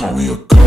call me a god.